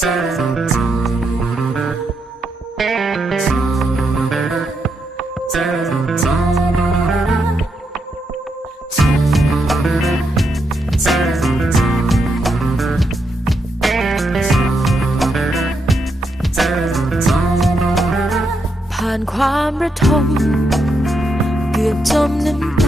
ผ่านความระทมเกือบจมน้ำตา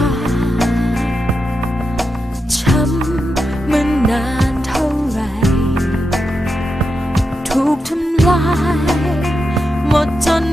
một on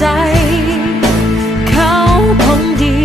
ใจเขาคงดี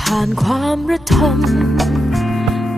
ผ่านความระทม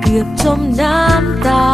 เกือบจมน้ำตา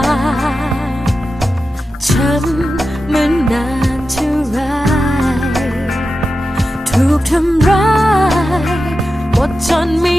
ช้ำเมือนนานเท่าไรถูกทำร้ายหมดจนไม่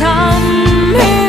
ทำให้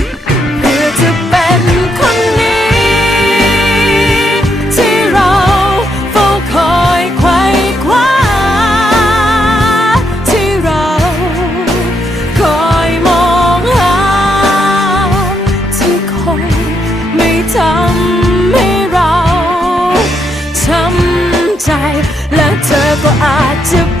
to